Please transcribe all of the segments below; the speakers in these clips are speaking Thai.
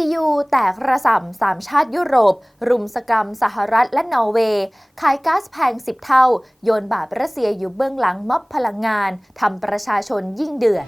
EU แตกระส่ำสามชาติยุโรป รุมสกรรมสหรัฐและนอร์เวย์ขายก๊าซแพง 10 เท่า โยนบาปรัสเซียอยู่เบื้องหลังม็อบพลังงานทำประชาชนยิ่งเดือด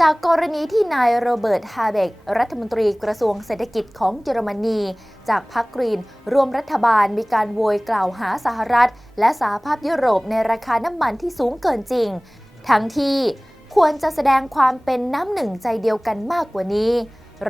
จากกรณีที่นายโรเบิร์ต ฮาเบก รัฐมนตรีกระทรวงเศรษฐกิจของเยอรมนี จากพรรคกรีน ร่วมรัฐบาลมีการโวยกล่าวหาสหรัฐ และสหภาพยุโรปในราคาน้ำมันที่สูงเกินจริง ทั้งที่ ควรจะแสดงความเป็นน้ำหนึ่งใจเดียวกันมากกว่านี้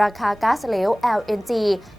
ราคาก๊าซเหลว LNG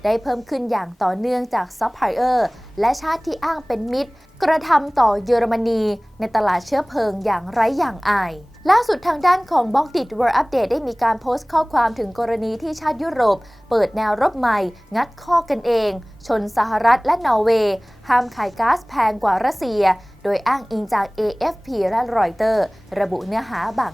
ได้เพิ่มขึ้นอย่างต่อเนื่องจากซัพพลายเออร์และชาติที่อ้างเป็นมิตร กระทำต่อเยอรมนี ในตลาดเชื้อเพลิงอย่างไร้อย่างอาย ล่าสุดทางด้านของบล็อกดิ World Update ได้มีการโพสต์ข้อความถึงกรณีที่ชาติยุโรป เปิดแนวรบใหม่ งัดข้อกันเอง ชนสหรัฐและนอร์เวย์ ห้ามขายก๊าซแพงกว่ารัสเซีย โดยอ้างอิงจาก AFP และรอยเตอร์ ระบุเนื้อหาบาง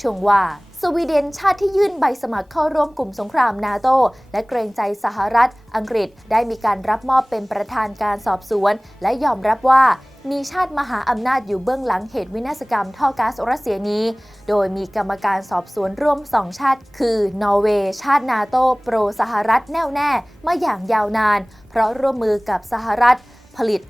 ช่วงว่า สวีเดนชาติที่ยื่นใบสมัครเข้าร่วมกลุ่มสงครามนาโต และเกรงใจสหรัฐ อังกฤษได้มีการรับมอบเป็นประธานการสอบสวน และยอมรับว่ามีชาติมหาอำนาจอยู่เบื้องหลังเหตุวินาศกรรมท่อก๊าซรัสเซียนี้ โดยมีกรรมการสอบสวนร่วมสองชาติ คือนอร์เวย์ชาตินาโตโปรสหรัฐแน่วแน่มาอย่างยาวนาน เพราะร่วมมือกับสหรัฐ ผลิต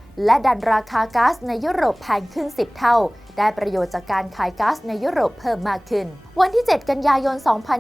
และดันราคาก๊าซในยุโรปแพงขึ้น 10 เท่า ได้ประโยชน์จากการขายก๊าซในยุโรปเพิ่มมากขึ้น วันที่ 7 กันยายน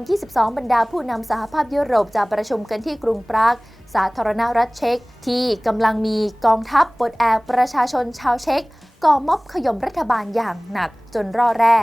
2022 บรรดาผู้นำสหภาพยุโรปจะประชุมกันที่กรุงปราก สาธารณรัฐเช็ก ที่กำลังมีกองทัพปลดแอกประชาชนชาวเช็กก่อม็อบขย่มรัฐบาลอย่างหนักจนร่อแร่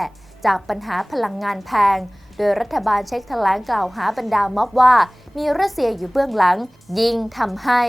จากปัญหาพลังงานแพง โดยรัฐบาลเช็กแถลงกล่าวหาบรรดาม็อบว่า มีรัสเซียอยู่เบื้องหลัง ยิ่งทำให้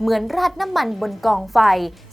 เหมือนราดน้ำมันบนกองไฟ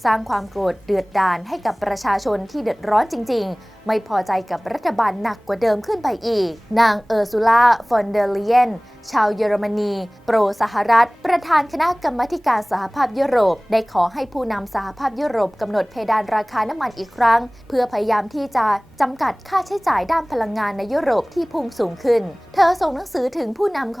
สร้างความโกรธเดือดดาลให้กับประชาชนที่เดือดร้อนจริง ๆ ไม่พอใจกับรัฐบาลหนักกว่าเดิมขึ้นไปอีก นางเออร์ซูลาฟอนเดอร์เลเยน ชาวเยอรมนี โปรสหรัฐ ประธานคณะกรรมาการสหภาพยุโรป ได้ขอให้ผู้นำสหภาพยุโรปกำหนดเพดานราคาน้ำมันอีกครั้ง เพื่อพยายามที่จะจำกัดค่าใช้จ่ายด้านพลังงานในยุโรปที่พุ่งสูงขึ้น เธอส่งหนังสือถึงผู้นำข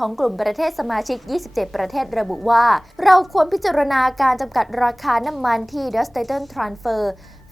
องกลุ่มประเทศสมาชิก 27 ประเทศระบุว่า เราควรพิจารณาการจำกัดราคาน้ำมันที่ d u s t a t o n Transfer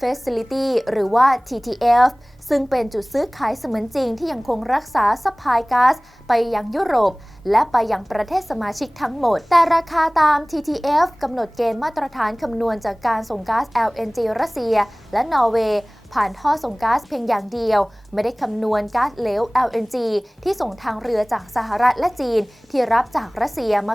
Facility หรือว่า TTF ซึ่งเป็นจุดซื้อขายเสมือนจริงที่ยังคงรักษาสัพพายก๊าซไปยังยุโรป และไปยังประเทศสมาชิกทั้งหมด แต่ราคาตาม TTF กำหนดเกณฑ์มาตรฐานคำนวณจากการส่งก๊าซ LNG รัสเซีย และนอร์เวย์ ผ่านท่อส่งก๊าซเพียงอย่างเดียว ไม่ได้คำนวณก๊าซเหลว LNG ที่ส่งทางเรือจากสหรัฐและจีน ที่รับจากรัสเซียมา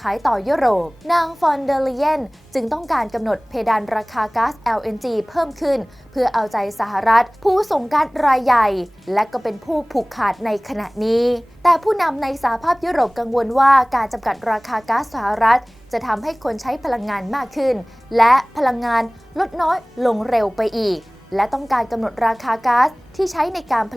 ขายต่อยุโรป นางฟอนเดเลเยนจึงต้องการกำหนดเพดานราคาก๊าซ LNG เพิ่มขึ้น เพื่อเอาใจสหรัฐ ผู้ส่งก๊าซรายใหญ่ และก็เป็นผู้ผูกขาดในขณะนี้ แต่ผู้นำในสหภาพยุโรปกังวลว่าการจำกัดราคาก๊าซสหรัฐจะทำให้คนใช้พลังงานมากขึ้น และพลังงานลดน้อยลงเร็วไปอีก และต้องการกำหนดราคาก๊าซที่ใช้ในการผ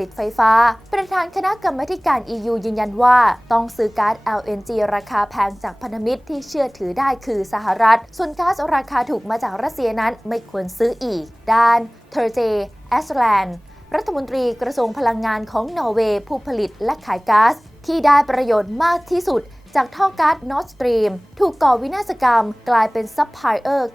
ลิตไฟฟ้า ประธานคณะกรรมการ EU ยืนยันว่า ต้องซื้อก๊าซ LNG ราคาแพงจากพันธมิตรที่เชื่อถือได้คือสหรัฐ ส่วนก๊าซราคาถูกมาจากรัสเซียนั้นไม่ควรซื้ออีก ด้านเทอร์เจแอสแลนด์รัฐมนตรีกระทรวงพลังงานของนอร์เวย์ผู้ผลิตและขายก๊าซที่ได้ประโยชน์มากที่สุด จากท่อก๊าซนอร์สตรีมถูกก่อวินาศกรรม กลายเป็นซัพพลายเออร์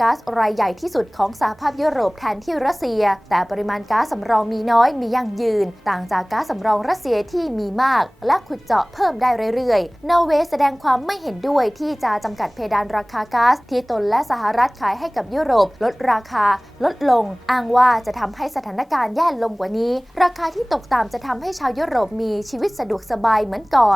ก๊าซรายใหญ่ที่สุดของสหภาพยุโรปแทนที่รัสเซีย แต่ปริมาณก๊าซสำรองมีน้อยมียั่งยืน ต่างจากก๊าซสำรองรัสเซียที่มีมาก และขุดเจาะเพิ่มได้เรื่อยๆ นอร์เวย์แสดงความไม่เห็นด้วยที่จะจำกัดเพดานราคาก๊าซที่ตนและสหรัฐขายให้กับยุโรป ลดราคา ลดลง อ้างว่าจะทำให้สถานการณ์แย่ลงกว่านี้ ราคาที่ตกต่ำจะทำให้ชาวยุโรปมีชีวิตสะดวกสบายเหมือนก่อ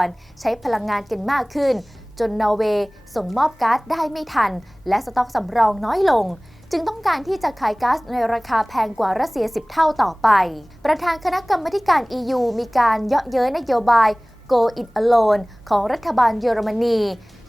น ใช้พลังงานกันมากขึ้นจนนอร์เวย์ส่งมอบก๊าซได้ไม่ทัน และสต็อกสำรองน้อยลง จึงต้องการที่จะขายก๊าซในราคาแพงกว่ารัสเซีย 10 เท่าต่อไป ประธานคณะกรรมาการ EU มีการเยาะเย้ยนโยบาย Go It Alone ของรัฐบาลเยอรมนี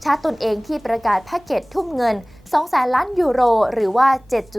ชาติตนเองที่ประกาศแพ็กเกจทุ่มเงิน 2 แสนล้านยูโร หรือว่า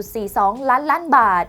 7.42 ล้านล้านบาท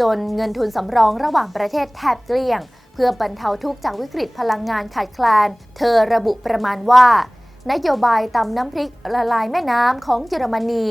จนเงินทุนสำรองระหว่างประเทศแทบเกลี้ยง เพื่อบรรเทาทุกข์จากวิกฤตพลังงานขาดแคลน เธอระบุประมาณว่า นโยบายตำน้ำพริกละลายแม่น้ำของเยอรมนี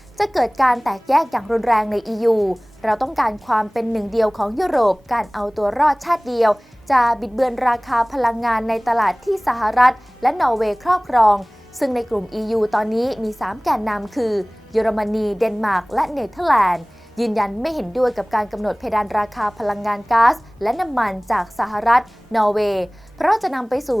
จะเกิดการแตกแยกอย่างรุนแรงใน EU เราต้องการความเป็นหนึ่งเดียวของยุโรปการเอาตัวรอดชาติเดียว จะบิดเบือนราคาพลังงานในตลาดที่สหรัฐ และนอร์เวย์ครอบครอง ซึ่งในกลุ่ม EU ตอนนี้มี 3 แกนนำคือ เยอรมนี เดนมาร์ก และเนเธอร์แลนด์ ยืนยันไม่เห็นด้วยกับการกำหนดเพดานราคาพลังงานก๊าซและน้ำมันจากสหรัฐ นอร์เวย์ เพราะจะนำไปสู่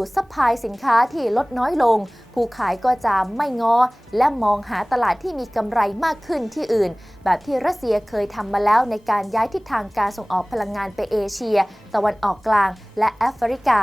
ซัพพลายสินค้าที่ลดน้อยลง ผู้ขายก็จะไม่งอ และมองหาตลาดที่มีกำไรมากขึ้นที่อื่น แบบที่รัสเซียเคยทำมาแล้วในการย้ายทิศทางการส่งออกพลังงานไปเอเชีย ตะวันออกกลางและแอฟริกา